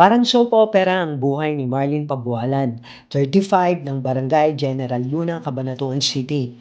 Parang soap opera ang buhay ni Marlene Pabualan, 35 ng Barangay General Luna, Cabanatuan City.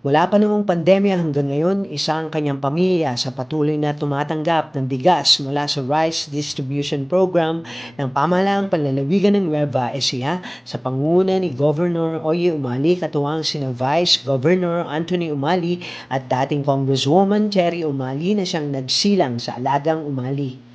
Mula pa noong pandemya hanggang ngayon, isa ang kanyang pamilya sa patuloy na tumatanggap ng bigas mula sa Rice Distribution Program ng pamahalaang panlalawigan ng Nueva Ecija sa pangunguna ni Governor Oye Umali katuwang sina Vice Governor Anthony Umali at dating Congresswoman Cherry Umali na siyang nagsilang sa alagang Umali.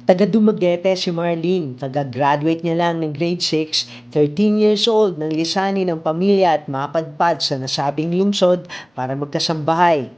Taga Dumaguete si Marlene, taga-graduate niya lang ng grade 6, 13 years old nang lisanin ng pamilya at mapadpad sa nasabing lungsod para magkasambahay.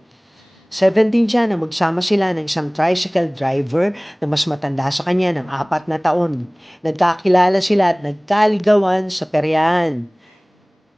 17 siya na magsama sila ng isang tricycle driver na mas matanda sa kanya ng apat na taon. Nagkakilala sila at nagkaligawan sa peryahan.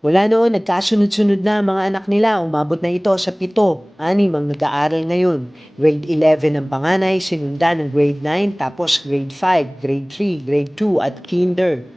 Mula noon, nagkasunod-sunod na ang mga anak nila. Umabot na ito sa pito. Anim ang nag-aaral ngayon. Grade 11 ang panganay, sinundan ng grade 9, tapos grade 5, grade 3, grade 2 at kinder.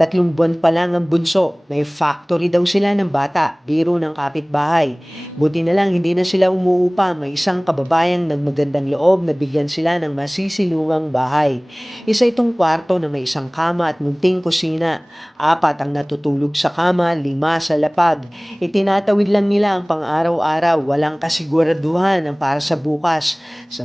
Tatlong buwan pa lang ang bunso. May factory daw sila ng bata, biro ng kapitbahay. Buti na lang hindi na sila umuupa. May isang kababayang ng magandang loob na bigyan sila ng masisilungang bahay. Isa itong kwarto na may isang kama at munting kusina. Apat ang natutulog sa kama, lima sa lapag. Itinatawid lang nila ang pang-araw-araw. Walang kasiguraduhan ang para sa bukas. Sa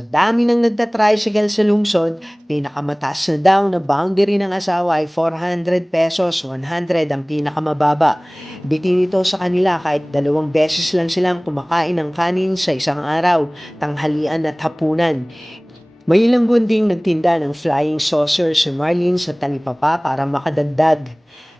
dami ng nagtatricycle sa lungsod, pinakamataas na daw na boundary ng asawa ay 400 pesos pesos, 100 ang pinakamababa. Bitin ito sa kanila kahit dalawang beses lang silang kumakain ng kanin sa isang araw, tanghalian at hapunan. May ilang buwan ding nagtinda ng flying saucer si Marlene sa talipapa para makadagdag.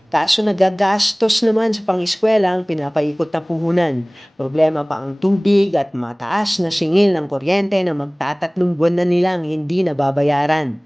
Kaso nagagastos naman sa pang-eskwela ang pinapaikot na puhunan. Problema pa ang tubig at mataas na singil ng kuryente na magtatatlong buwan na nilang hindi nababayaran.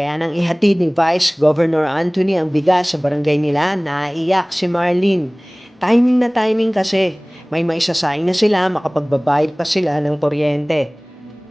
Kaya nang ihatid ni Vice Governor Anthony ang bigas sa barangay nila, naiyak si Marlene. Timing na timing kasi. May maisasaing na sila, makapagbabayad pa sila ng kuryente.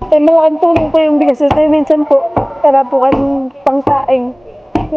Eh, malaking tulong po yung bigas na minsan po. Para po kayong pangsaing.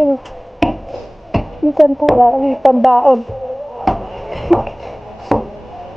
Yun. Minsan po, kami pambaon.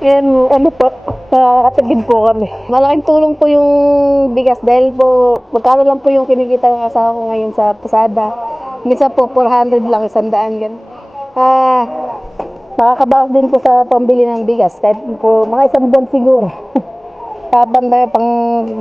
Yan, ano po, nakakatagid po kami. Malaking tulong po yung bigas dahil po, magkano lang po yung kinikita ng asawa ko ngayon sa pasada. Minsan po, 400 lang, isang daan yan. Ah, makakabawas din po sa pambili ng bigas. Kahit po, mga isang buwan siguro. Habang na, pang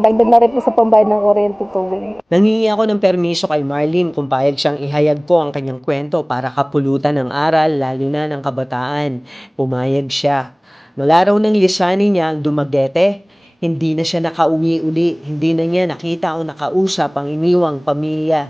dagdag na rin po sa pambayad ng kuryente tubig. Nangingi ako ng permiso kay Marlene kung payag siyang ihayag ko ang kanyang kwento para kapulutan ng aral lalo na ng kabataan. Pumayag siya. Mula raw ng lisanin niya ang Dumaguete, hindi na siya nakauwi uli, hindi na niya nakita o nakausap ang iniwang pamilya.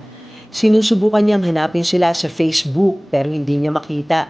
Sinusubukan niyang hanapin sila sa Facebook pero hindi niya makita.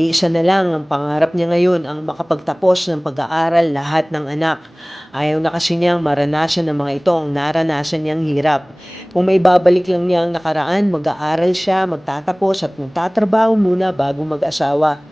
Iisa na lang ang pangarap niya ngayon ang makapagtapos ng pag-aaral lahat ng anak. Ayaw na kasi niyang maranasan ng mga ito ang naranasan niyang hirap. Kung may babalik lang niya ang nakaraan, mag-aaral siya, magtatapos at magtatrabaho muna bago mag-asawa.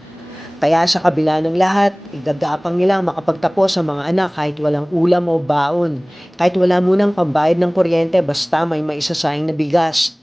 Kaya sa kabila ng lahat, igagapang nilang makapagtapos ang mga anak kahit walang ulam o baon. Kahit wala munang pambayad ng kuryente basta may maisasayang na bigas.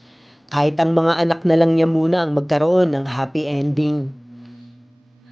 Kahit ang mga anak na lang niya muna ang magkaroon ng happy ending.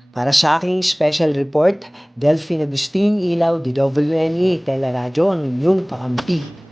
Para sa aking special report, Delphine Agustin Ilaw, DWNE, Teleradyo, ang inyong pakampi.